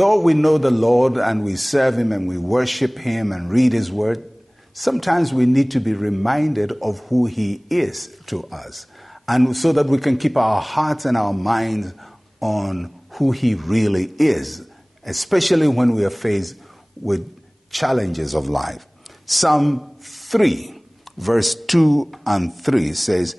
though we know the Lord and we serve Him and we worship Him and read His Word, sometimes we need to be reminded of who He is to us. And so that we can keep our hearts and our minds on who He really is, especially when we are faced with challenges of life. Psalm 3, verse 2 and 3 says,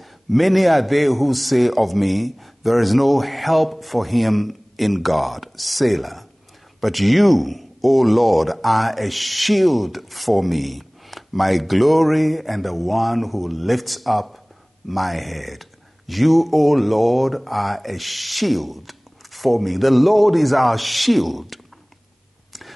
Many are they who say of me, There is no help for him in God, Selah. But you, O Lord, are a shield for me, my glory and the one who lifts up my head. You, O Lord, are a shield for me. The Lord is our shield.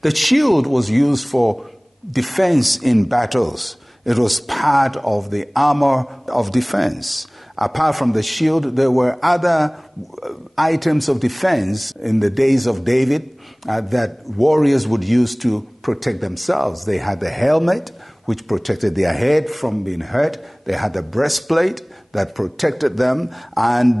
The shield was used for defense in battles. It was part of the armor of defense. Apart from the shield, there were other uh, items of defense in the days of David uh, that warriors would use to protect themselves. They had the helmet, which protected their head from being hurt. They had the breastplate that protected them, and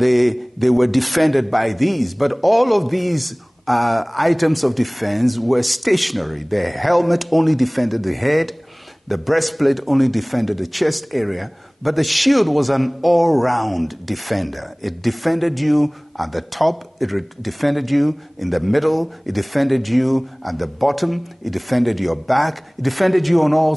they, they were defended by these. But all of these uh, items of defense were stationary. The helmet only defended the head, the breastplate only defended the chest area, but the shield was an all round defender. It defended you at the top, it defended you in the middle, it defended you at the bottom, it defended your back, it defended you on all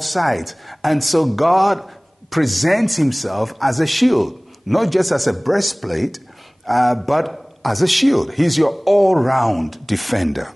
sides. And so God presents himself as a shield, not just as a breastplate, uh, but as a shield. He's your all round defender.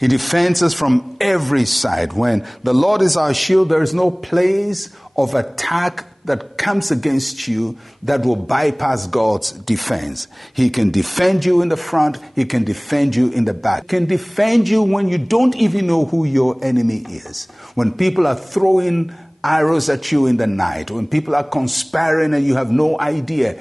He defends us from every side. When the Lord is our shield, there is no place of attack that comes against you that will bypass God's defense. He can defend you in the front, He can defend you in the back. He can defend you when you don't even know who your enemy is. When people are throwing arrows at you in the night, when people are conspiring and you have no idea,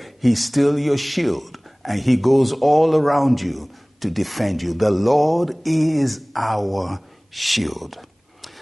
He's still your shield and he goes all around you to defend you. The Lord is our shield.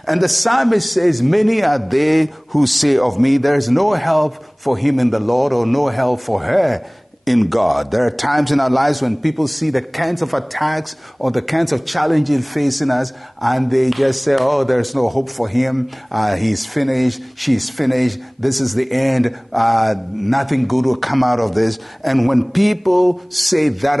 And the psalmist says, Many are they who say of me, There is no help for him in the Lord, or no help for her in God. There are times in our lives when people see the kinds of attacks or the kinds of challenges facing us, and they just say, Oh, there's no hope for him. Uh, he's finished. She's finished. This is the end. Uh, nothing good will come out of this. And when people say that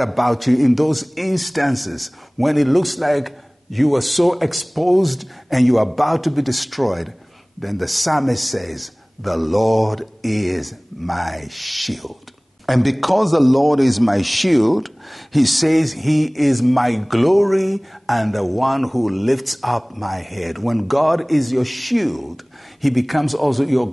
about you in those instances, when it looks like you are so exposed and you are about to be destroyed, then the psalmist says, The Lord is my shield. And because the Lord is my shield, he says he is my glory and the one who lifts up my head. When God is your shield, he becomes also your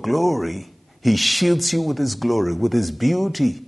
glory. He shields you with his glory, with his beauty,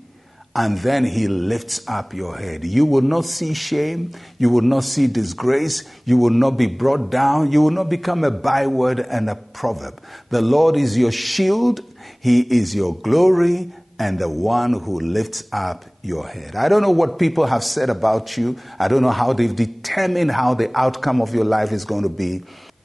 and then he lifts up your head. You will not see shame. You will not see disgrace. You will not be brought down. You will not become a byword and a proverb. The Lord is your shield. He is your glory and the one who lifts up your head. I don't know what people have said about you. I don't know how they've determined how the outcome of your life is going to be.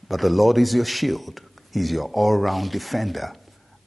But the Lord is your shield. He's your all round defender,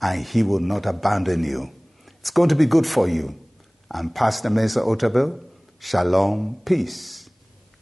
and He will not abandon you. It's going to be good for you. I'm Pastor Mensa Otabil. Shalom, peace,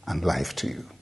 and life to you.